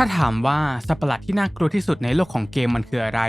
ถ้าถามว่าสัตว์ประหลาดที่น่ากลัวที่สุดในโลกของเกมมันคืออะไร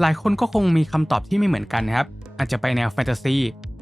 หลายคนก็คงมีคำตอบที่ไม่เหมือนกันนะครับ อาจจะไปแนวแฟนตาซี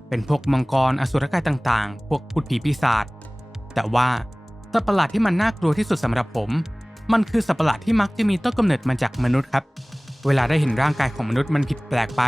เป็นพวกมังกร อสุรกายต่างๆ พวกพูดผีปีศาจ แต่ว่าสัตว์ประหลาดที่มันน่ากลัวที่สุดสำหรับผม มันคือสัตว์ประหลาดที่มักจะมีต้นกำเนิดมาจากมนุษย์ครับ เวลาได้เห็นร่างกายของมนุษย์มันผิดแปลกไป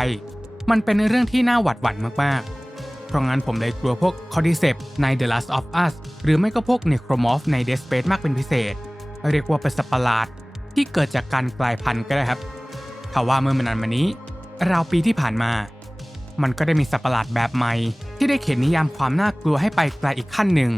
มันเป็นเรื่องที่น่าหวาดหวั่นมากๆ เพราะงั้นผมเลยกลัวพวกคอดิเซปใน The Last of Us หรือไม่ก็พวกเนโครมอฟใน Dead Space มากเป็นพิเศษ เรียกว่าเป็นสัตว์ประหลาดที่เกิดจากการกลายพันธุ์ก็ได้ครับถ้าว่าเมื่อมันานมานี้ราวปีที่ผ่านมา มันก็ได้มีสัตว์ประหลาดแบบใหม่ ที่ได้เขียนนิยามความน่ากลัวให้ไปไกลอีกขั้นหนึ่ง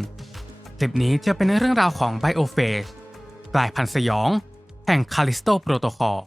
คลิปนี้จะเป็นเรื่องราวของไบโอเฟสกลายพันธุ์สยอง แห่งคาลิสโตโปรโตคอล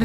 มั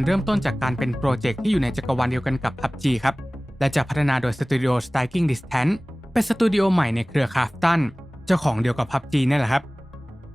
นเริ่มต้นจากการเป็นโปรเจกต์ที่อยู่ในจักรวาลเดียวกันกับ PUBG ครับ และจะพัฒนาโดยสตูดิโอ Striking Distance เป็นสตูดิโอใหม่ในเครือคาฟตันเจ้าของเดียวกับ PUBG นี่แหละครับ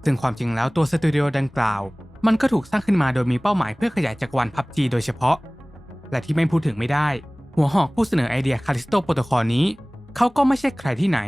ซึ่งความจริงแล้วตัวสตูดิโอดังกล่าว มันก็ถูกสร้างขึ้นมาโดยมีเป้าหมายเพื่อขยายจักรวาล PUBG โดยเฉพาะ และที่ไม่พูดถึงไม่ได้ หัวหอกผู้เสนอไอเดียคาลิสโตโปรโตคอลนี้ เขาก็ไม่ใช่ใครที่ไหน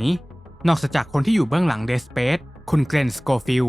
นอกจากคนที่อยู่เบื้องหลัง Dead Space คุณเกรนสโกฟิล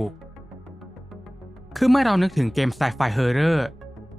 คือเมื่อเรานึกถึงเกมไซไฟเฮอร์เรอร์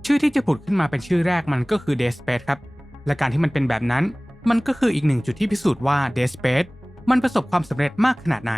ชื่อที่จะผุดขึ้นมาเป็นชื่อแรกมันก็คือ Dead Space ครับ และการที่มันเป็นแบบนั้น มันก็คืออีกหนึ่งจุดที่พิสูจน์ว่า Dead Space มันประสบความสำเร็จมากขนาดไหน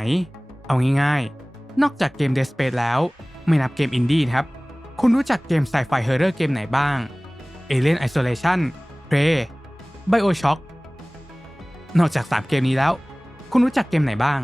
เอาง่ายๆ นอกจากเกม Dead Space แล้ว ไม่นับเกมอินดี้นะครับ คุณรู้จักเกมไซไฟเฮอร์เรอร์เกมไหนบ้าง Alien Isolation Prey BioShock นอกจาก 3 เกมนี้แล้ว คุณรู้จักเกมไหนบ้าง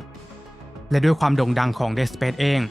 และด้วยความโด่งดังของ Dead Space เอง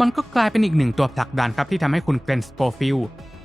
มันก็กลายเป็นอีกหนึ่งตัวผลักดันครับที่ทำให้คุณเกรนสโปฟิล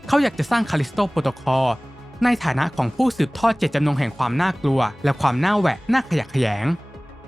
เขาอยากจะสร้างคาลิสโตโปรโตคอลในฐานะของผู้สืบทอดเจตจำนงแห่งความน่ากลัว และความน่าแหวะน่าขยะแขยง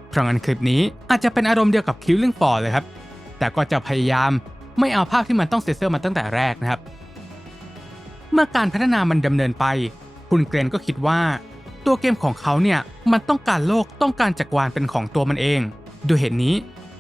เพราะงั้นคลิปนี้อาจจะเป็นอารมณ์เดียวกับ Killing Floor เลยครับ แต่ก็จะพยายามไม่เอาภาพที่มันต้องเซนเซอร์มาตั้งแต่แรกนะครับ เมื่อการพัฒนามันดำเนินไป คุณเกรนก็คิดว่า ตัวเกมของเขาเนี่ยมันต้องการโลกต้องการจักรวาลเป็นของตัวมันเอง ด้วยเหตุนี้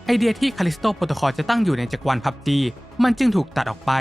ไอเดียที่คาลิสโตโปรโตคอลจะตั้งอยู่ในจักรวาลพับจีมันจึงถูกตัดออกไป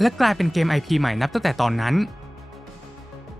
และกลายเป็นเกม IP ใหม่นับตั้งแต่ตอนนั้น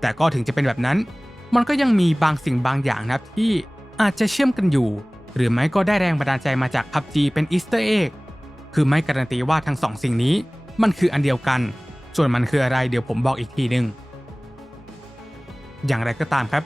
แต่ก็ถึงจะเป็นแบบนั้น มันก็ยังมีบางสิ่งบางอย่างนะครับที่อาจจะเชื่อมกันอยู่ หรือไม่ก็ได้แรงบันดาลใจมาจาก PUBG เป็นอีสเตอร์เอ็กคือไม่การันตีว่าทั้งสองสิ่งนี้ มันคืออันเดียวกัน ส่วนมันคืออะไรเดี๋ยวผมบอกอีกทีหนึ่งอย่างไรก็ตามครับ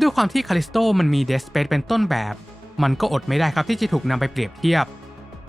ด้วยความที่คาลิสโตมันมีเดสเป c เป็นต้นแบบ มันก็อดไม่ได้ครับที่จะถูกนำไปเปรียบเทียบ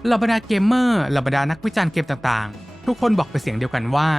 เหล่าบรรดาเกมเมอร์เหล่าบรรดานักวิจารณ์เกมต่างๆ ทุกคนบอกเป็นเสียงเดียวกันว่า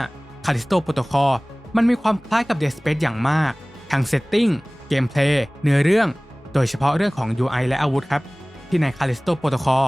Callisto Protocol มันมีความคล้ายกับ Dead Space อย่างมากทั้งเซตติ้งเกมเพลย์เนื้อเรื่อง โดยเฉพาะเรื่องของ UI และอาวุธครับ ที่ใน Callisto Protocol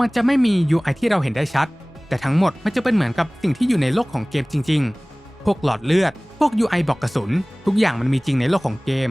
มันจะไม่มี UI ที่เราเห็นได้ชัด แต่ทั้งหมดมันจะเป็นเหมือนกับสิ่งที่อยู่ในโลกของเกมจริง ๆ พวกหลอดเลือด พวก UI บอกกระสุน ทุกอย่างมันมีจริงในโลกของเกม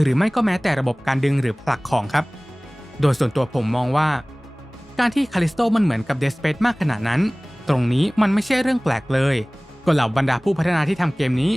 หรือไม่ก็แม้แต่ระบบการดึงหรือผลักของครับ โดยส่วนตัวผมมองว่า การที่คาลิสโตมันเหมือนกับเดสเป c มากขนาดนั้น ตรงนี้มันไม่ใช่เรื่องแปลกเลย ก็เหล่าบรรดาผู้พัฒนาที่ทำเกมนี้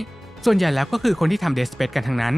ส่วนใหญ่แล้วก็คือคนที่ทำเดสเป c กันทั้งนั้น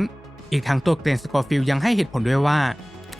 อีกทั้งตัวเกรนสกอร์ฟิลยังให้เหตุผลด้วยว่า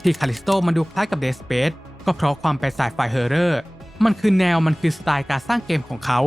ที่คาลิสโตมันดูคล้ายกับเดสเป c ก็เพราะความเป็นสายไฟเฮอร์เรอร์มันคือแนวมันคือสไตล์การสร้างเกมของเขา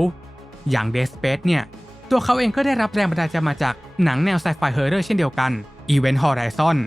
อย่างเดสเป c เนี่ย ตัวเขาเองก็ได้รับแรงบันดาลใจมาจากหนังแนวไซไฟเฮอร์เรอร์เช่นเดียวกัน Event Horizon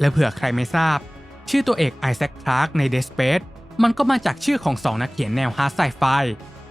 และเผื่อใครไม่ทราบ ชื่อตัวเอกไอแซคคลาร์กใน Dead Space มันก็มาจากชื่อของสองนักเขียนแนวฮาร์ดไซไฟ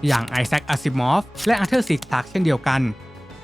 อย่างไอแซคอาซิมอฟและอาร์เธอร์ซีคลาร์กเช่นเดียวกัน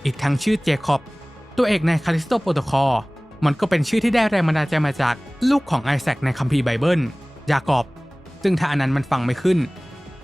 อีกทั้งชื่อเจคอบ ตัวเอกในคาลิสโตโปรโตคอลมันก็เป็นชื่อที่ได้แรงบันดาลใจมาจากลูกของไอแซคในคัมภีร์ไบเบิลยากอบ ซึ่งถ้าอันนั้นมันฟังไม่ขึ้น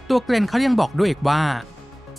ตัวเกรนเขายังบอกด้วยอีกว่า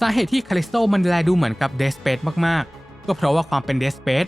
สาเหตุที่คาลิสโตมันแลดูเหมือนกับเดสเป c มากๆ ก็เพราะว่าความเป็นเดสเป c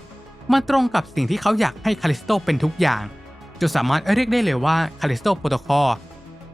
มันตรงกับสิ่งที่เขาอยากให้คาลิสโตเป็นทุกอย่าง จนสามารถเรียกได้เลยว่าคาลิสโตโปรโตคอล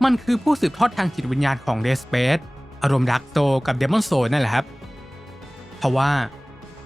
มันคือผู้สืบทอดทางจิตวิญญาณของเดสเป c อารมณ์ดักโซกับเดมอนโซนั่นแหละครับ เพราะว่า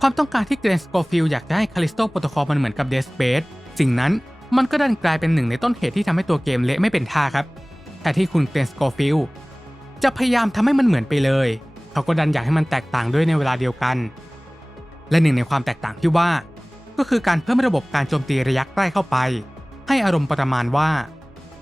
ความต้องการที่เกรนสโกฟิลอยากจะให้คาลิสโตโปรโตคอลมันเหมือนกับเดสเป c สิ่งนั้นมันก็ดันกลายเป็นหนึ่งในต้นเหตุที่ทำให้ตัวเกมเละไม่เป็นท่าครับ แต่ที่คุณเกรนสโกฟิลจะพยายามทำให้มันเหมือนไปเลย เขาก็ดันอยากให้มันแตกต่างด้วยในเวลาเดียวกัน และหนึ่งในความแตกต่างที่ว่า ก็คือการเพิ่มระบบการโจมตีระยะใกล้เข้าไป ให้อารมณ์ประมาณว่า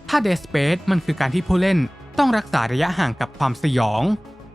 ถ้า Dead Space มันคือการที่ผู้เล่นต้องรักษาระยะห่างกับความสยอง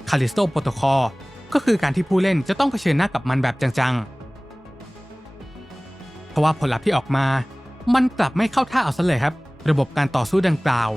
Callisto Protocol ก็คือการที่ผู้เล่นจะต้องเผชิญหน้ากับมันแบบจังๆ เพราะว่าผลลัพธ์ที่ออกมา มันกลับไม่เข้าท่าเอาซะเลยครับ ระบบการต่อสู้ดังกล่าว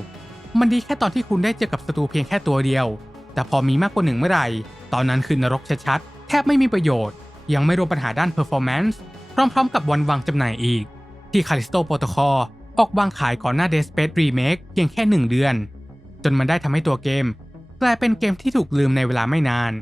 มันดีแค่ตอนที่คุณได้เจอกับศัตรูเพียงแค่ตัวเดียว แต่พอมีมากกว่าหนึ่งเมื่อไหร่ ตอนนั้นคือนรกชัดๆ แทบไม่มีประโยชน์ ยังไม่รวมปัญหาด้าน performance พร้อมๆ กับวันวางจำหน่ายอีก ที่ Callisto Protocol ออกวางขายก่อนหน้า Dead Space Remake เพียงแค่ 1 เดือน จนมันได้ทำให้ตัวเกม กลายเป็นเกมที่ถูกลืมในเวลาไม่นาน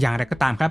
อย่างไรก็ตามครับ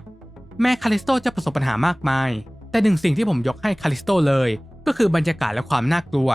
แม้คาลิสโตจะประสบปัญหามากมาย แต่หนึ่งสิ่งที่ผมยกให้คาลิสโตเลย ก็คือบรรยากาศและความน่ากลัว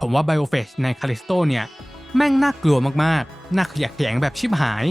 ผมว่าไบโอเฟชในคาลิสโตเนี่ย แม่งน่ากลัวมากๆ น่าขยะแขยงแบบชิบหาย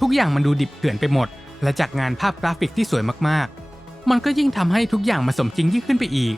ทุกอย่างมันดูดิบเถื่อนไปหมด และจากงานภาพกราฟิกที่สวยมากๆ มันก็ยิ่งทำให้ทุกอย่างมาสมจริงยิ่งขึ้นไปอีก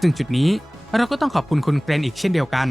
ซึ่งจุดนี้เราก็ต้องขอบคุณคุณเกรนอีกเช่นเดียวกัน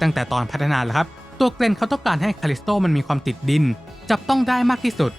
ตั้งแต่ตอนพัฒนาแล้วครับ ตัวเกรนเขาต้องการให้คาลิสโตมันมีความติดดิน จับต้องได้มากที่สุด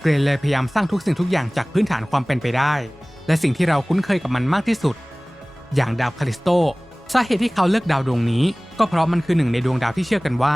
เกรนเลยพยายามสร้างทุกสิ่งทุกอย่างจากพื้นฐานความเป็นไปได้ และสิ่งที่เราคุ้นเคยกับมันมากที่สุด อย่างดาวคาลิสโตสาเหตุที่เขาเลือกดาวดวงนี้ ก็เพราะมันคือหนึ่งในดวงดาวที่เชื่อกันว่า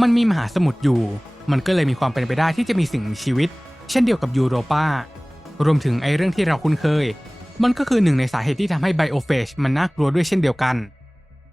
มันมีมหาสมุทรอยู่ มันก็เลยมีความเป็นไปได้ที่จะมีสิ่งมีชีวิต เช่นเดียวกับยูโรปารวมถึงไอเรื่องที่เราคุ้นเคย มันก็คือหนึ่งในสาเหตุที่ทำให้ไบโอเฟชมันน่ากลัวด้วยเช่นเดียวกัน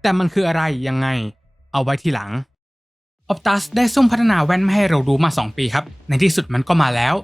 แต่มันคืออะไรยังไง เอาไว้ทีหลัง Optus ได้ซุ่มพัฒนาแว่นมาให้เรารู้มา 2 ปีครับ ในที่สุดมันก็มาแล้ว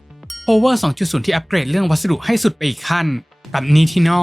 Power 2.0 ที่อัปเกรดเรื่องวัสดุให้สุดไปอีกขั้น กับ n i t i n o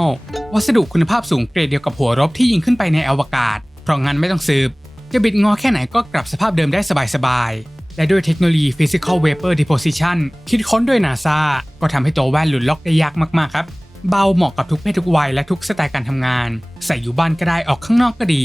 วัสดุคุณภาพสูงเกรดเดียวกับหัวรบที่ยิงขึ้นไปในอวกาศ เพราะงั้นไม่ต้องสืบ จะบิดงอแค่ไหนก็กลับสภาพเดิมได้สบายๆ และด้วยเทคโนโลยี Physical Vapor Deposition คิดค้นโดย NASA ก็ทำให้ตัวแว่นหลุดล็อกได้ยากมากๆครับ เบาเหมาะกับทุกเพศทุกวัยและทุกสไตล์การทำงาน ใส่อยู่บ้านก็ได้ออกข้างนอกก็ดี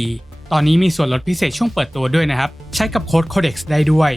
ตอนนี้มีส่วนลดพิเศษช่วงเปิดตัวด้วยนะครับ ใช้กับโค้ด Codex ได้ด้วย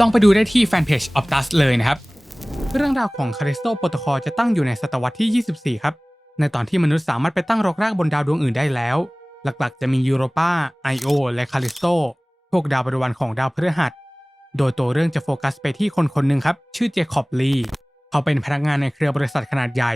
ลองไปดูได้ที่แฟนเพจ Optus เลยนะครับ เรื่องราวของ Callisto Protocol จะตั้งอยู่ในศตวรรษที่ 24 ครับ ในตอนที่มนุษย์สามารถไปตั้งรกรากบนดาวดวงอื่นได้แล้ว หลักๆ จะมียูโรปาไอโอและ Callisto พวกดาวบริวารของดาวพฤหัส โดยตัวเรื่องจะโฟกัสไปที่คนคนหนึ่งครับ ชื่อเจคอบลี เขาเป็นพนักงานในเครือบริษัทขนาดใหญ่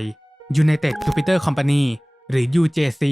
United Jupiter Company หรือ UJC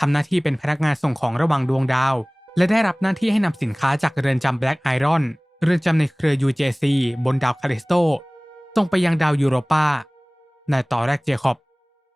ทำหน้าที่เป็นพนักงานส่งของระหว่างดวงดาว และได้รับหน้าที่ให้นำสินค้าจากเรือนจำ Black Iron เรือนจำในเครือ UJC บนดาวคาริสโตส่งไปยังดาวยูโรปาในต่อนแรกเจคอบ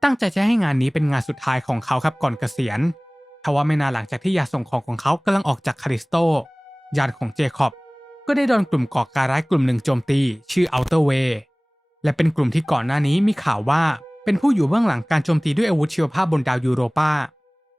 ตั้งใจจะให้งานนี้เป็นงานสุดท้ายของเขาครับก่อนเกษียณทว่าไม่นานหลังจากที่ยาส่งของของเขากำลังออกจากคาริสโตยานของเจคอบ ก็ได้โดนกลุ่มก่อการร้ายกลุ่มหนึ่งโจมตี ชื่อ Outer Way และเป็นกลุ่มที่ก่อนหน้านี้มีข่าวว่า เป็นผู้อยู่เบื้องหลังการโจมตีด้วยอาวุธชีวภาพบนดาวยูโรปา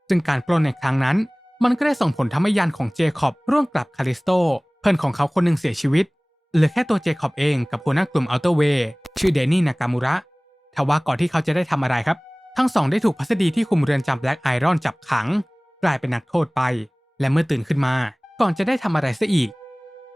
ซึ่งการปล้นในครั้งนั้น มันก็ได้ส่งผลทำให้ยานของเจคอบร่วงกลับคาริสโต เพื่อนของเขาคนหนึ่งเสียชีวิต เหลือแค่ตัวเจคอบเองกับหัวหน้ากลุ่มอัลเตอร์เวย์ชื่อเดนี่นากามูระทว่าก่อนที่เขาจะได้ทำอะไรครับ ทั้งสองได้ถูกพัสดีที่คุมเรือนจำแบล็กไอรอนจับขัง กลายเป็นนักโทษไป และเมื่อตื่นขึ้นมา ก่อนจะได้ทำอะไรซะอีก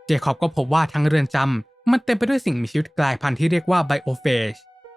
เจคอบก็พบว่าทั้งเรือนจำมันเต็มไปด้วยสิ่งมีชีวิตกลายพันธุ์ที่เรียกว่าไบโอเฟจ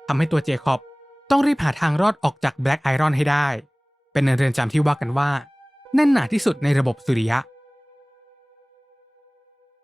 ทำให้ตัวเจคอบ ต้องรีบหาทางรอดออกจากแบล็กไอรอนให้ได้ เป็นเรือนจำที่ว่ากันว่าแน่นหนาที่สุดในระบบสุริยะ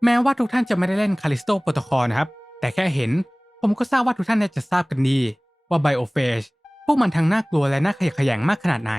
แม้ว่าทุกท่านจะไม่ได้เล่นคาลิสโตโปรโตคอลนะครับ แต่แค่เห็นผมก็ทราบว่าทุกท่านน่าจะทราบกันดี ว่าไบโอเฟจพวกมันทั้งน่ากลัวและน่าขยะแขยงมากขนาดไหน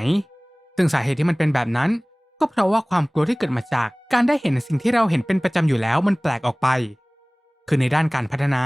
ซึ่งสาเหตุที่มันเป็นแบบนั้น ก็เพราะว่าความกลัวที่เกิดมาจากการได้เห็นสิ่งที่เราเห็นเป็นประจำอยู่แล้วมันแปลกออกไป คือในด้านการพัฒนา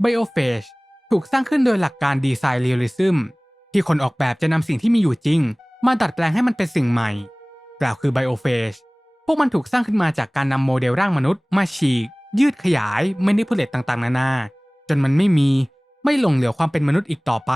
ไบโอเฟจ ถูกสร้างขึ้นโดยหลักการดีไซน์เรียลลิซึมที่คนออกแบบจะนำสิ่งที่มีอยู่จริง มาดัดแปลงให้มันเป็นสิ่งใหม่ กล่าวคือไบโอเฟจพวกมันถูกสร้างขึ้นมาจากการนำโมเดลร่างมนุษย์มาฉีก ยืดขยายไม่ได้ผลิตต่างๆ นานา จนมันไม่มี ไม่หลงเหลือความเป็นมนุษย์อีกต่อไป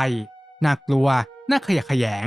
น่ากลัว น่าขยะแขยง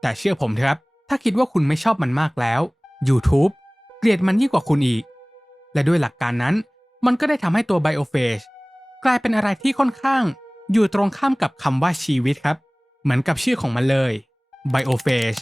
แต่เชื่อผมเถอะครับ ถ้าคิดว่าคุณไม่ชอบมันมากแล้ว YouTube เกลียดมันยิ่งกว่าคุณอีก และด้วยหลักการนั้น มันก็ได้ทำให้ตัวไบโอเฟจ กลายเป็นอะไรที่ค่อนข้าง อยู่ตรงข้ามกับคำว่าชีวิตครับ เหมือนกับชื่อของมันเลยไบโอเฟจ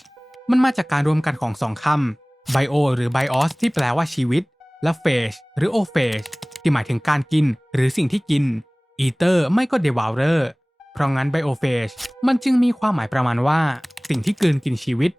มันมาจากการรวมกันของสองคำไบโอหรือไบออสที่แปลว่าชีวิต และเฟจหรือโอเฟจที่หมายถึงการกิน หรือสิ่งที่กินอีเตอร์ไม่ก็เดวาเรอร์เพราะงั้นไบโอเฟจมันจึงมีความหมายประมาณว่า สิ่งที่กลืนกินชีวิต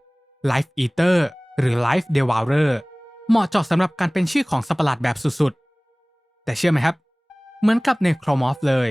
Life Eater หรือ Life Devourer เหมาะเจาะสำหรับการเป็นชื่อของสัตว์ประหลาดแบบสุดๆ แต่เชื่อไหมครับ เหมือนกับในโครมอฟเลย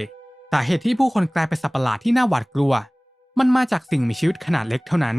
สาเหตุที่ผู้คนกลายเป็นสัตว์ประหลาดที่น่าหวาดกลัว มันมาจากสิ่งมีชีวิตขนาดเล็กเท่านั้น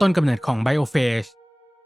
ต้นกำเนิดของไบโอเฟจ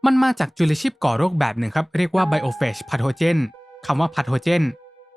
มันมาจากจุลชีพก่อโรคแบบหนึ่งครับ เรียกว่าไบโอเฟจพาโทเจนคำว่าพาโทเจน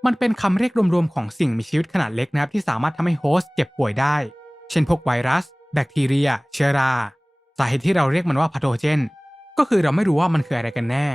มันเป็นคำเรียกรวมๆของสิ่งมีชีวิตขนาดเล็กนะครับที่สามารถทำให้โฮสต์เจ็บป่วยได้ เช่นพวกไวรัส แบคทีเรีย เชื้อรา สาเหตุที่เราเรียกมันว่าพาโทเจนก็คือเราไม่รู้ว่ามันคืออะไรกันแน่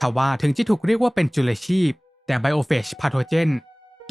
ทว่าถึงจะถูกเรียกว่าเป็นจุลชีพ แต่ไบโอเฟชพาโทเจน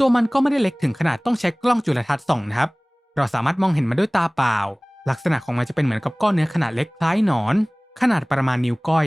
ตัวมันก็ไม่ได้เล็กถึงขนาดต้องใช้กล้องจุลทรรศน์ส่องนะครับ เราสามารถมองเห็นมันด้วยตาเปล่า ลักษณะของมันจะเป็นเหมือนกับก้อนเนื้อขนาดเล็กคล้ายหนอน ขนาดประมาณนิ้วก้อย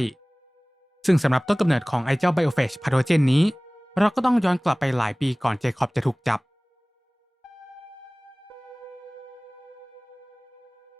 ซึ่งสำหรับต้นกำเนิดของไอเจ้าไบโอเฟชพาโทเจนนี้ เราก็ต้องย้อนกลับไปหลายปีก่อนเจคอบจะถูกจับ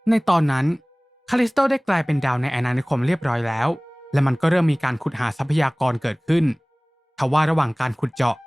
ในตอนนั้นคาลิสโตได้กลายเป็นดาวในอาณานิคมเรียบร้อยแล้ว และมันก็เริ่มมีการขุดหาทรัพยากรเกิดขึ้นทว่าระหว่างการขุดเจาะ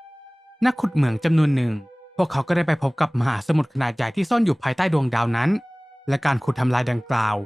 นักขุดเหมืองจำนวนหนึ่ง พวกเขาก็ได้ไปพบกับมหาสมุทรขนาดใหญ่ที่ซ่อนอยู่ภายใต้ดวงดาวนั้น และการขุดทำลายดังกล่าว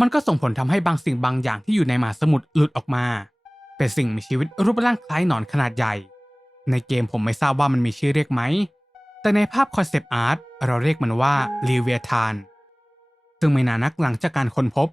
มันก็ส่งผลทำให้บางสิ่งบางอย่างที่อยู่ในมหาสมุทรหลุดออกมา เป็นสิ่งมีชีวิตรูปร่างคล้ายหนอนขนาดใหญ่ ในเกมผมไม่ทราบว่ามันมีชื่อเรียกไหม แต่ในภาพคอนเซปต์อาร์ตเราเรียกมันว่าลีเวียทาน ซึ่งไม่นานนักหลังจากการค้นพบ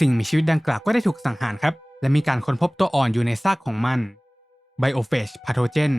สิ่งมีชีวิตดังกล่าวก็ได้ถูกสังหารครับ และมีการค้นพบตัวอ่อนอยู่ในซากของมันไบโอเฟชพาโทเจน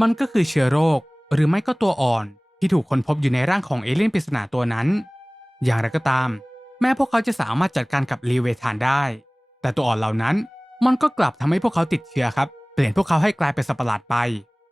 มันก็คือเชื้อโรค หรือไม่ก็ตัวอ่อนที่ถูกค้นพบอยู่ในร่างของเอเลี่ยนปริศนาตัวนั้น อย่างไรก็ตาม แม้พวกเขาจะสามารถจัดการกับลีเวทานได้ แต่ตัวอ่อนเหล่านั้นมันก็กลับทำให้พวกเขาติดเชื้อครับ เปลี่ยนพวกเขาให้กลายเป็นสัตว์ประหลาดไป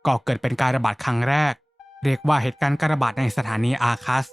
ก่อเกิดเป็นการระบาดครั้งแรก เรียกว่าเหตุการณ์การระบาดในสถานีอาคัส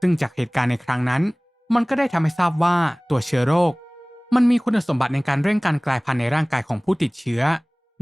ซึ่งจากเหตุการณ์ในครั้งนั้น มันก็ได้ทำให้ทราบว่าตัวเชื้อโรค มันมีคุณสมบัติในการเร่งการกลายพันธุ์ในร่างกายของผู้ติดเชื้อ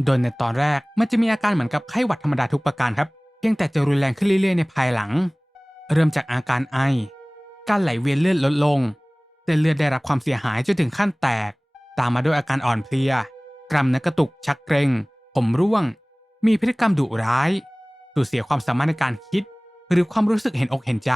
โดยในตอนแรกมันจะมีอาการเหมือนกับไข้หวัดธรรมดาทุกประการครับ เพียงแต่จะรุนแรงขึ้นเรื่อยๆในภายหลัง เริ่มจากอาการไอ การไหลเวียนเลือดลดลงเส้นเลือดได้รับความเสียหายจนถึงขั้นแตก ตามมาด้วยอาการอ่อนเพลียกล้ามเนื้อกระตุกชักเกร็ง ผมร่วง มีพฤติกรรมดุร้ายสูญเสียความสามารถในการคิด หรือความรู้สึกเห็นอกเห็นใจ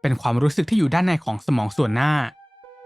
เป็นความรู้สึกที่อยู่ด้านในของสมองส่วนหน้า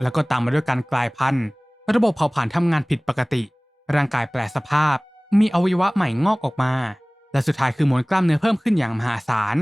แล้วก็ตามมาด้วยการกลายพันธุ์ ระบบเผาผลาญทำงานผิดปกติ ร่างกายแปลสภาพ มีอวัยวะใหม่งอกออกมา และสุดท้ายคือมวลกล้ามเนื้อเพิ่มขึ้นอย่างมหาศาล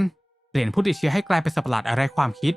เปลี่ยนผู้ติดเชื้อให้กลายเป็นสัตว์ประหลาดอะไรความคิด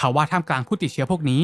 ทว่าท่ามกลางผู้ติดเชื้อพวกนี้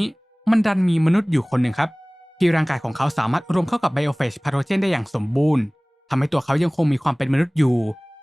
มันดันมีมนุษย์อยู่คนหนึ่งครับ ที่ร่างกายของเขาสามารถรวมเข้ากับไบโอเฟชพาโทเจนได้อย่างสมบูรณ์ทำให้ตัวเขายังคงมีความเป็นมนุษย์อยู่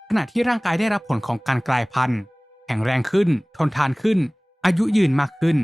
ขณะที่ร่างกายได้รับผลของการกลายพันธุ์แข็งแรงขึ้น ทนทานขึ้น อายุยืนมากขึ้น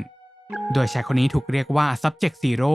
โดยชายคนนี้ถูกเรียกว่า subject zero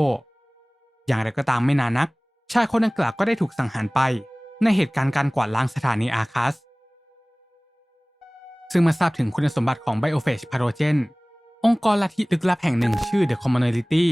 อย่างไรก็ตามไม่นานนัก ชายคนดังกล่าวก็ได้ถูกสังหารไป ในเหตุการณ์การกวาดล้างสถานีอาคัส ซึ่งมาทราบถึงคุณสมบัติของไบโอเฟชพาโทเจน องค์กรลัทธิลึกลับแห่งหนึ่งชื่อ The Commonality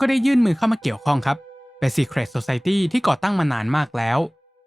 ก็ได้ยื่นมือเข้ามาเกี่ยวข้องครับ เป็น Secret Society ที่ก่อตั้งมานานมากแล้ว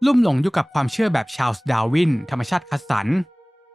ลุ่มหลงอยู่กับความเชื่อแบบชาลส์ดาวิน ธรรมชาติคัดสรร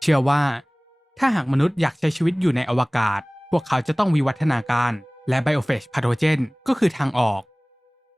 เชื่อว่า ถ้าหากมนุษย์อยากใช้ชีวิตอยู่ในอวกาศ พวกเขาจะต้องวิวัฒนาการ และไบโอเฟชพาโทเจนก็คือทางออก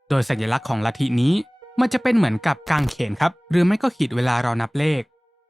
โดยสัญลักษณ์ของลัทธินี้มันจะเป็นเหมือนกับกางเขนครับ หรือไม่ก็ขีดเวลาเรานับเลข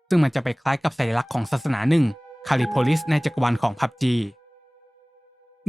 ซึ่งมันจะไปคล้ายกับสัญลักษณ์ของศาสนาหนึ่งคาลิโพลิสในจักรวาลของพับจี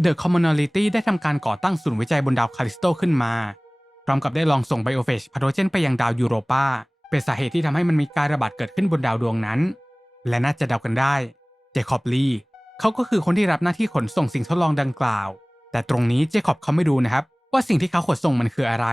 The Commonality ได้ทำการก่อตั้งศูนย์วิจัยบนดาวคาลิสโตขึ้นมา พร้อมกับได้ลองส่งไบโอเฟชพาโทเจนไปยังดาวยูโรปาเป็นสาเหตุที่ทำให้มันมีการระบาดเกิดขึ้นบนดาวดวงนั้น และน่าจะเดากันได้เจคอบลีเขาก็คือคนที่รับหน้าที่ขนส่งสิ่งทดลองดังกล่าว แต่ตรงนี้เจคอบเขาไม่รู้นะครับ ว่าสิ่งที่เขาขนส่งมันคืออะไร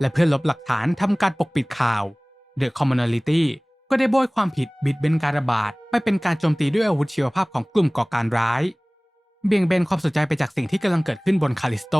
และเพื่อลบหลักฐานทำการปกปิดข่าว The Commonality ก็ได้โบยความผิดบิดเบนการระบาดไปเป็นการโจมตีด้วยอาวุธชีวภาพของกลุ่มก่อการร้าย เบี่ยงเบนความสนใจไปจากสิ่งที่กำลังเกิดขึ้นบนคาลิสโต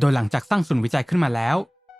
โดยหลังจากสร้างศูนย์วิจัยขึ้นมาแล้ว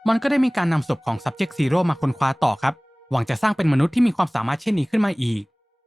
มันก็ได้มีการนำศพของ Subject Zero มาค้นคว้าต่อครับ หวังจะสร้างเป็นมนุษย์ที่มีความสามารถเช่นนี้ขึ้นมาอีก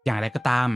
อย่างไรก็ตาม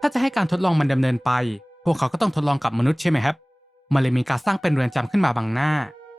ถ้าจะให้การทดลองมันดำเนินไป พวกเขาก็ต้องทดลองกับมนุษย์ใช่ไหมครับ มันเลยมีการสร้างเป็นเรือนจำขึ้นมาบางหน้า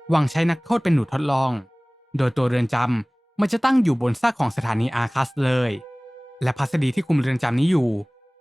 หวังใช้นักโทษเป็นหนูทดลอง โดยตัวเรือนจำมันจะตั้งอยู่บนซากของสถานีอาคัสเลย และพัสดีที่คุมเรือนจำนี้อยู่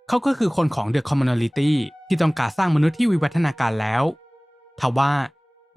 เขาก็คือคนของ The Commonality ที่ต้องการสร้างมนุษย์ที่วิวัฒนาการแล้วทว่า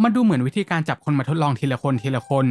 มันดูเหมือนวิธีการจับคนมาทดลองทีละคนทีละคน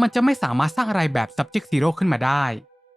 มันจะไม่สามารถสร้างอะไรแบบ subject zero ขึ้นมาได้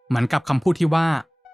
เหมือนกับคำพูดที่ว่า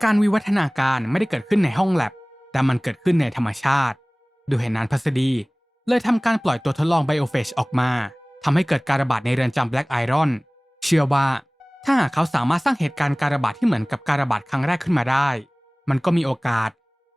การวิวัฒนาการไม่ได้เกิดขึ้นในห้องแลบ แต่มันเกิดขึ้นในธรรมชาติ ดูเห็นนานพัสดี เลยทำการปล่อยตัวทดลองไบโอเฟชออกมาทำให้เกิดการระบาดในเรือนจำแบล็กไอรอน เชื่อว่า ถ้าหากเขาสามารถสร้างเหตุการณ์การระบาดที่เหมือนกับการระบาดครั้งแรกขึ้นมาได้ มันก็มีโอกาส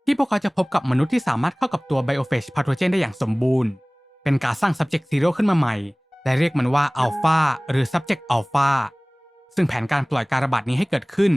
ที่พวกเขาจะพบกับมนุษย์ที่สามารถเข้ากับตัวไบโอเฟชพาโทเจนได้อย่างสมบูรณ์ เป็นการสร้าง subject zero ขึ้นมาใหม่ และเรียกมันว่า alpha หรือ subject alpha ซึ่งแผนการปล่อยการระบาดนี้ให้เกิดขึ้น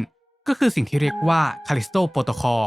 ก็คือสิ่งที่เรียกว่าคาลิสโตโปรโตคอล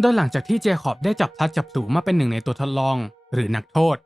โดยหลังจากที่เจคอบได้จับพลัดจับผลูมาเป็นหนึ่งในตัวทดลอง หรือนักโทษ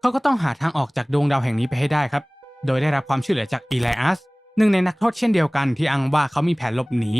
เขาก็ต้องหาทางออกจากดวงดาวแห่งนี้ไปให้ได้ครับ โดยได้รับความช่วยเหลือจากอีไลอัสหนึ่งในนักโทษเช่นเดียวกันที่อ้างว่าเขามีแผนหลบหนี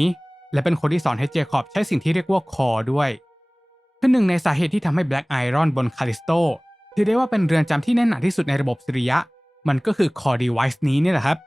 และเป็นคนที่สอนให้เจคอบใช้สิ่งที่เรียกว่าคอด้วยคือหนึ่งในสาเหตุที่ทำให้แบล็กไอรอนบนคาลิสโตถือได้ว่าเป็นเรือนจำที่แน่นหนาที่สุดในระบบสุริยะ มันก็คือคอดีไวซ์นี้นี่แหละครับ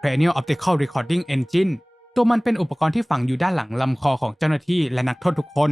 Cranial Optical Recording Engine ตัวมันเป็นอุปกรณ์ที่ฝังอยู่ด้านหลังลำคอของเจ้าหน้าที่และนักโทษทุกคน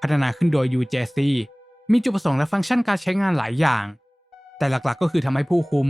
พัฒนาขึ้นโดย UJC มีจุดประสงค์และฟังก์ชันการใช้งานหลายอย่าง แต่หลักๆ ก็คือทำให้ผู้คุม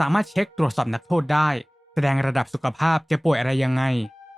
สามารถเช็คตรวจสอบนักโทษได้ แสดงระดับสุขภาพจะป่วยอะไรยังไง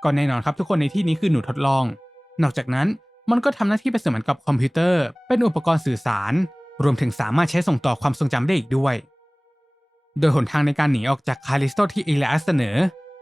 ก็แน่นอนครับทุกคนในที่นี้คือหนูทดลอง นอกจากนั้นมันก็ทำหน้าที่เป็นเสมือนกับคอมพิวเตอร์ เป็นอุปกรณ์สื่อสาร รวมถึงสามารถใช้ส่งต่อความทรงจำได้อีกด้วย โดยหนทางในการหนีออกจากคาลิสโตที่เอเลอัสเสนอ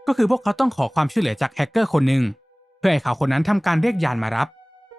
ก็คือพวกเขาต้องขอความช่วยเหลือจากแฮกเกอร์คนหนึ่งเพื่อให้เขาคนนั้นทำการเรียกยานมารับ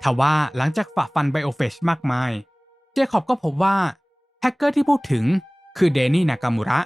ทว่าหลังจากฝ่าฟันไบโอเฟชมากมาย เจคอบก็พบว่าแฮกเกอร์ที่พูดถึงคือเดนี่นากามุระ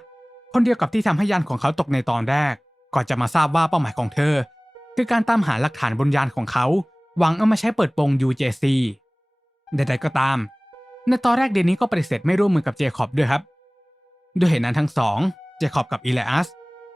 คนเดียวกับที่ทำให้ยานของเขาตกในตอนแรก ก่อนจะมาทราบว่าเป้าหมายของเธอ คือการตามหาหลักฐานบนยานของเขา หวังเอามาใช้เปิดโปง UJC ใดๆก็ตาม ในตอนแรกเดนี่ก็ปฏิเสธไม่ร่วมมือกับเจคอบด้วยครับ ด้วยเหตุนั้นทั้งสอง เจคอบกับอีเลอัส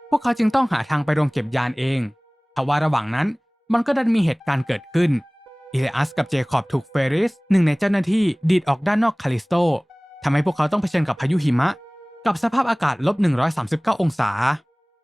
พวกเขาจึงต้องหาทางไปโรงเก็บยานเองทว่าระหว่างนั้นมันก็ดันมีเหตุการณ์เกิดขึ้นอีเลอัสกับเจคอบถูกเฟริสหนึ่งในเจ้าหน้าที่ดีดออกด้านนอกคาลิสโตทำให้พวกเขาต้องเผชิญกับพายุหิมะ กับสภาพอากาศลบ 139 องศา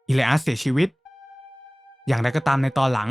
อีเลอัสเสียชีวิต อย่างไรก็ตามในตอนหลัง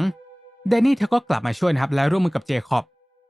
เดนนี่เธอก็กลับมาช่วยนะครับ และร่วมมือกับเจคอบ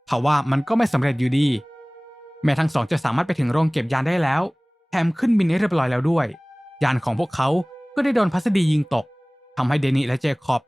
ทว่ามันก็ไม่สำเร็จอยู่ดี แม้ทั้งสองจะสามารถไปถึงโรงเก็บยานได้แล้วแถมขึ้นบินได้เรียบร้อยแล้วด้วย ยานของพวกเขา ก็ได้โดนพัสดียิงตกทำให้เดนิและเจคอบ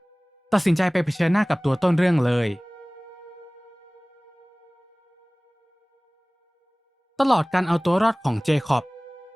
ตัดสินใจไปเผชิญหน้ากับตัวต้นเรื่องเลย ตลอดการเอาตัวรอดของเจคอบ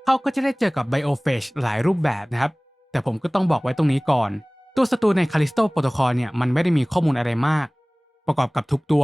เขาก็จะได้เจอกับไบโอเฟชหลายรูปแบบนะครับ แต่ผมก็ต้องบอกไว้ตรงนี้ก่อน ตัวศัตรูในคาลิสโตโปรโตคอลเนี่ยมันไม่ได้มีข้อมูลอะไรมาก ประกอบกับทุกตัว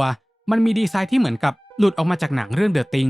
มันมีดีไซน์ที่เหมือนกับหลุดออกมาจากหนังเรื่องเดอะติง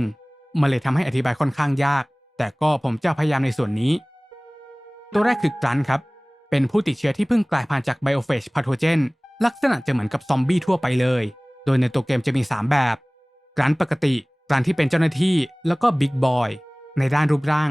มันเลยทำให้อธิบายค่อนข้างยาก แต่ก็ผมจะพยายามในส่วนนี้ ตัวแรกคือกลันครับ เป็นผู้ติดเชื้อที่เพิ่งกลายพันธุ์จากไบโอเฟชพาโทเจนลักษณะจะเหมือนกับซอมบี้ทั่วไปเลย โดยในตัวเกมจะมี 3 แบบกลันปกติกลันที่เป็นเจ้าหน้าที่แล้วก็บิ๊กบอยในด้านรูปร่าง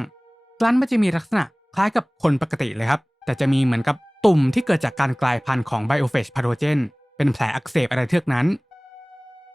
กลันมันจะมีลักษณะคล้ายกับคนปกติเลยครับ แต่จะมีเหมือนกับตุ่มที่เกิดจากการกลายพันธุ์ของไบโอเฟชพาโทเจนเป็นแผลอักเสบอะไรเทือกนั้น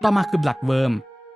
ต่อมาคือบลัดเวิร์ม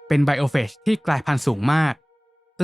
เป็นไบโอเฟชที่กลายพันธุ์สูงมาก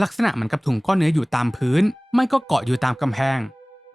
ลักษณะเหมือนกับถุงก้อนเนื้ออยู่ตามพื้น ไม่ก็เกาะอยู่ตามกำแพง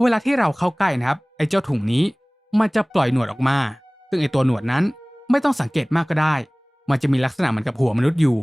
เวลาที่เราเข้าใกล้นะครับ ไอ้เจ้าถุงนี้ มันจะปล่อยหนวดออกมา ซึ่งไอ้ตัวหนวดนั้นไม่ต้องสังเกตมากก็ได้ มันจะมีลักษณะเหมือนกับหัวมนุษย์อยู่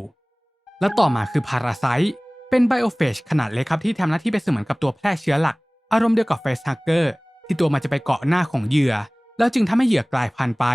แล้วต่อมาคือพาราไซต์เป็นไบโอเฟชขนาดเล็กครับที่ทำหน้าที่เป็นเสมือนกับตัวแพร่เชื้อหลัก อารมณ์เดียวกับเฟสฮักเกอร์ที่ตัวมันจะไปเกาะหน้าของเหยื่อ แล้วจึงทำให้เหยื่อกลายพันธุ์ไป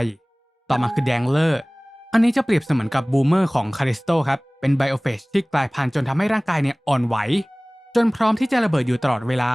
ต่อมาคือแดงเลอร์อันนี้จะเปรียบเสมือนกับบูมเมอร์ของคาริสโตครับเป็นไบโอเฟชที่กลายพันธุ์จนทำให้ร่างกายเนี่ยอ่อนไหว จนพร้อมที่จะระเบิดอยู่ตลอดเวลา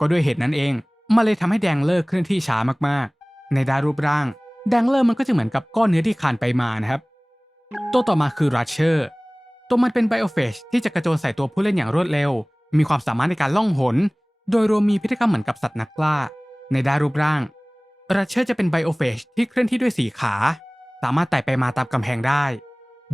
ก็ด้วยเหตุนั้นเองมันเลยทำให้แดงเลอร์เคลื่อนที่ช้ามากๆ ในด้านรูปร่าง แดงเลอร์มันก็จะเหมือนกับก้อนเนื้อที่คานไปมานะครับ ตัวต่อมาคือรัชเชอร์ ตัวมันเป็นไบโอเฟชที่จะกระโจนใส่ตัวผู้เล่นอย่างรวดเร็ว มีความสามารถในการล่องหน โดยรวมมีพฤติกรรมเหมือนกับสัตว์นักล่า ในด้านรูปร่างรัชเชอร์จะเป็นไบโอเฟชที่เคลื่อนที่ด้วยสีขา สามารถไต่ไปมาตามกำแพงได้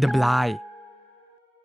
The Blind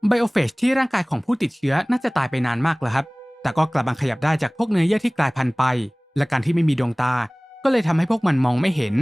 ไบโอเฟชที่ร่างกายของผู้ติดเชื้อน่าจะตายไปนานมากแล้วครับ แต่ก็กลับมาขยับได้จากพวกเนื้อเยื่อที่กลายพันธุ์ไป และการที่ไม่มีดวงตา ก็เลยทำให้พวกมันมองไม่เห็น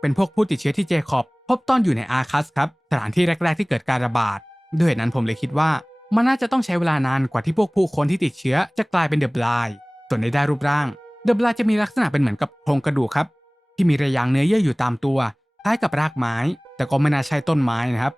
เป็นพวกผู้ติดเชื้อที่เจคอบ พบตอนอยู่ในอาคัสครับสถานที่แรก ๆ ที่เกิดการระบาด ด้วยเหตุนั้นผมเลยคิดว่ามันน่าจะต้องใช้เวลานานกว่าที่พวกผู้คนที่ติดเชื้อจะกลายเป็นเดอะบลายส่วนในด้านรูปร่าง เดอะบลายจะมีลักษณะเป็นเหมือนกับโครงกระดูกครับ ที่มีระยางเนื้อเยื่ออยู่ตามตัวคล้ายกับรากไม้ แต่ก็ไม่น่าใช่ต้นไม้นะครับ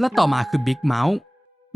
และต่อมาคือบิ๊กเมาส์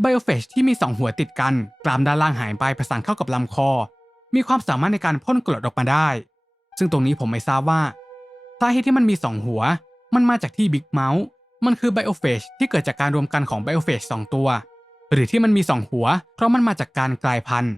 ไบโอเฟชที่มี 2 หัวติดกัน กรามด้านล่างหายไปประสานเข้ากับลำคอ มีความสามารถในการพ่นกรดออกมาได้ ซึ่งตรงนี้ผมไม่ทราบว่าสาเหตุที่มันมี 2 หัว มันมาจากที่บิ๊กเมาส์มันคือไบโอเฟชที่เกิดจากการรวมกันของไบโอเฟชสองตัว หรือที่มันมี 2 หัว เพราะมันมาจากการกลายพันธุ์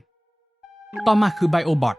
ต่อมาคือไบโอบอท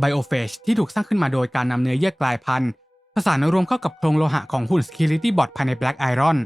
ไบโอเฟชที่ถูกสร้างขึ้นมาโดยการนำเนื้อเยื่อกลายพันธุ์ผสานรวมเข้ากับโครงโลหะของหุ่น Security Bot ภายใน Black Iron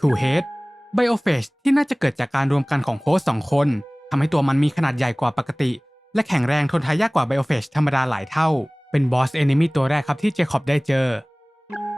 Two Head ไไบโอเฟชที่น่าจะเกิดจากการรวมกันของโฮสต์สองคนทำให้ตัวมันมีขนาดใหญ่กว่าปกติ และแข็งแรงทนทานยากกว่าไบโอเฟชธรรมดาหลายเท่า เป็นบอสเอนิมีตัวแรกครับที่เจคอบได้เจอ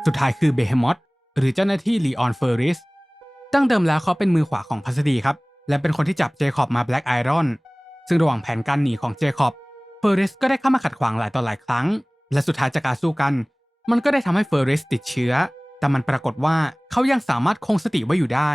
สุดท้ายคือเบเฮมอ h หรือเจ้าหน้าที่ลีออนเฟอริสตั้งเดิมแล้วเขาเป็นมือขวาของพัสดีครับ และเป็นคนที่จับเจคอบมาแบล็กไอรอนซึ่งระหว่างแผนการหนีของเจคอบเฟอริสก็ได้เข้ามาขัดขวางหลายต่อหลายครั้ง และสุดท้ายจากการสู้กัน มันก็ได้ทำให้เฟอริสติดเชื้อ แต่มันปรากฏว่าเขายังสามารถคงสติไว้อยู่ได้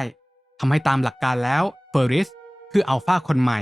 ทำให้ตามหลักการแล้วเฟอริสคืออัลฟาคนใหม่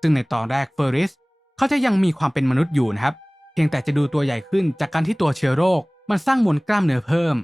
ซึ่งในตอนแรกเฟอริสเขาจะยังมีความเป็นมนุษย์อยู่นะครับ เพียงแต่จะดูตัวใหญ่ขึ้นจากการที่ตัวเชื้อโรค มันสร้างมวลกล้ามเนื้อเพิ่ม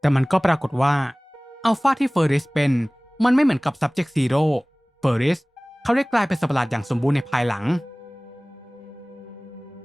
แต่มันก็ปรากฏว่าอัลฟาที่เฟอริสเป็นมันไม่เหมือนกับ subject zero เฟอริสเขาได้กลายเป็นสัตว์ประหลาดอย่างสมบูรณ์ในภายหลัง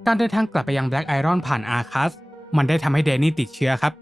การเดินทางกลับไปยังแบล็กไอรอนผ่านอาคัสมันได้ทำให้เดนนี่ติดเชื้อครับ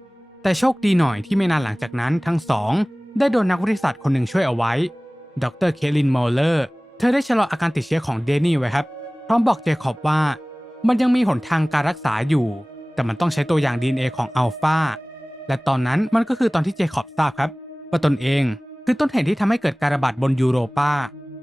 แต่โชคดีหน่อยที่ไม่นานหลังจากนั้นทั้งสอง ได้โดนนักวิทยาศาสตร์คนหนึ่งช่วยเอาไว้ ดรเคลินมอลเลอร์ เธอได้ชะลออาการติดเชื้อของเดนนี่ไว้ครับ พร้อมบอกเจคอบว่า มันยังมีหนทางการรักษาอยู่ แต่มันต้องใช้ตัวอย่าง DNA ของอัลฟา และตอนนั้นมันก็คือตอนที่เจคอบทราบครับว่าตนเองคือต้นเหตุที่ทำให้เกิดการระบาดบนยูโรปา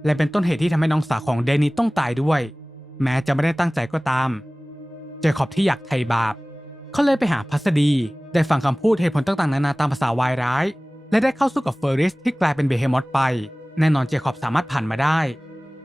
และเป็นต้นเหตุที่ทำให้น้องสาวของเดนนี่ต้องตายด้วย แม้จะไม่ได้ตั้งใจก็ตาม เจคอบที่อยากไถ่บาปเขาเลยไปหาพัสดี ได้ฟังคำพูดเหตุผลต่างๆ นานาตามภาษาวายร้าย และได้เข้าสู้กับเฟอร์ริสที่กลายเป็นเบเฮมอสไป แน่นอนเจคอบสามารถผ่านมาได้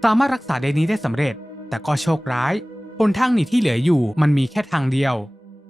สามารถรักษาเดนนี้ได้สำเร็จ แต่ก็โชคร้ายบนทางหนีที่เหลืออยู่มันมีแค่ทางเดียว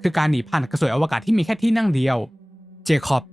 คือการหนีผ่านกระสวยอวกาศที่มีแค่ที่นั่งเดียว เจคอบ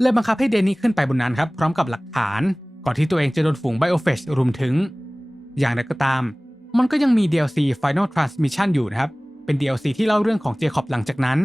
เลยบังคับให้เดนนี่ขึ้นไปบนนั้นครับ พร้อมกับหลักฐาน ก่อนที่ตัวเองจะโดนฝูงไบโอเฟชรุมถึง อย่างไรก็ตาม มันก็ยังมี DLC Final Transmission อยู่นะครับ เป็น DLC ที่เล่าเรื่องของเจคอบหลังจากนั้น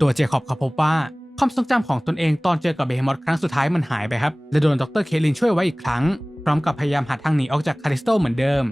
ตัวเจคอบเขาพบว่า ความทรงจำของตนเองตอนเจอกับเบฮมอสครั้งสุดท้ายมันหายไปครับและโดนดรเคลินช่วยไว้อีกครั้ง พร้อมกับพยายามหาทางหนีออกจากคาริสโตเหมือนเดิม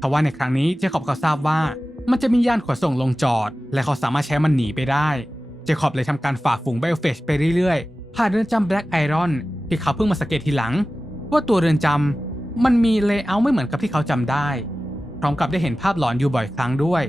ทว่าในครั้งนี้เจคอบเขาทราบว่ามันจะมียานขนส่งลงจอด และเขาสามารถใช้มันหนีไปได้ เจคอบเลยทำการฝ่าฝูงไบโอเฟชไปเรื่อยๆ ผ่านเรือนจำแบล็กไอรอนที่เขาเพิ่งมาสังเกตทีหลัง ว่าตัวเรือนจำมันมีเลเยอร์ไม่เหมือนกับที่เขาจำได้ พร้อมกับได้เห็นภาพหลอนอยู่บ่อยครั้งด้วย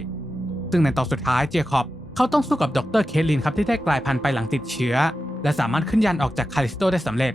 ซึ่งในตอนสุดท้ายเจคอบ เขาต้องสู้กับดรเคทลินครับที่ได้กลายพันธุ์ไปหลังติดเชื้อ และสามารถขึ้นยานออกจากคาริสโตได้สำเร็จ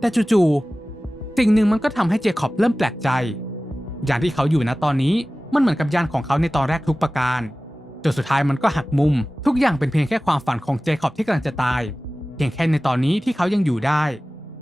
แต่จู่ๆสิ่งหนึ่งมันก็ทำให้เจคอบเริ่มแปลกใจ ยานที่เขาอยู่นะตอนนี้มันเหมือนกับยานของเขาในตอนแรกทุกประการจนสุดท้ายมันก็หักมุม ทุกอย่างเป็นเพียงแค่ความฝันของเจคอบที่กำลังจะตาย เพียงแค่ในตอนนี้ที่เขายังอยู่ได้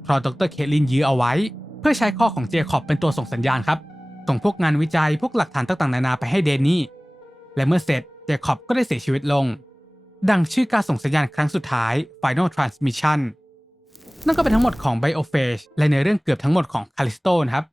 เพราะดรเคทลินยื้อเอาไว้ เพื่อใช้ข้อของเจคอบเป็นตัวส่งสัญญาณครับส่งพวกงานวิจัยพวกหลักฐานต่างๆนานาไปให้เดนนี่และเมื่อเสร็จเจคอบก็ได้เสียชีวิตลง ดังชื่อการส่งสัญญาณครั้งสุดท้าย Final Transmission นั่นก็เป็นทั้งหมดของ Biophage และในเรื่องเกือบทั้งหมดของ Callisto นะครับ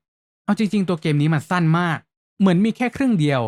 เอาจริง ๆ ตัวเกมนี้มันสั้นมาก เหมือนมีแค่ครึ่งเดียว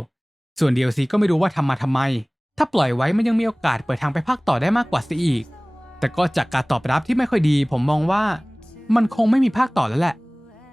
ส่วน DLC ก็ไม่รู้ว่าทำมาทำไม ถ้าปล่อยไว้มันยังมีโอกาสเปิดทางไปภาคต่อได้มากกว่าซะอีก แต่ก็จากการตอบรับที่ไม่ค่อยดี ผมมองว่า มันคงไม่มีภาคต่อแล้วแหละ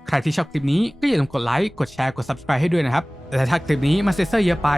ใครที่ชอบคลิปนี้ก็อย่าลืมกดไลค์ กดแชร์ กด subscribe ให้ด้วยนะครับและถ้าคลิปนี้มันเซนเซอร์เยอะไป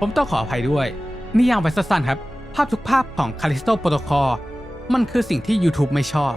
ผมต้องขออภัยด้วย นิยามไว้สั้นๆครับ ภาพทุกภาพของ Callisto Protocol มันคือสิ่งที่ YouTube ไม่ชอบ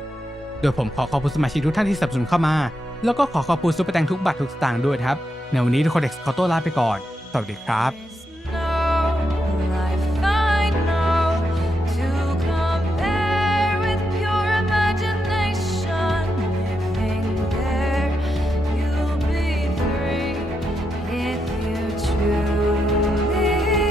โดยผมขอขอบคุณสมาชิกทุกท่านที่สนับสนุนเข้ามา แล้วก็ขอขอบคุณซุปเปอร์แตงทุกบัตรทุกสตางค์ด้วยครับ ในวันนี้ทุกคนเด็กขอตัวลาไปก่อน สวัสดีครับ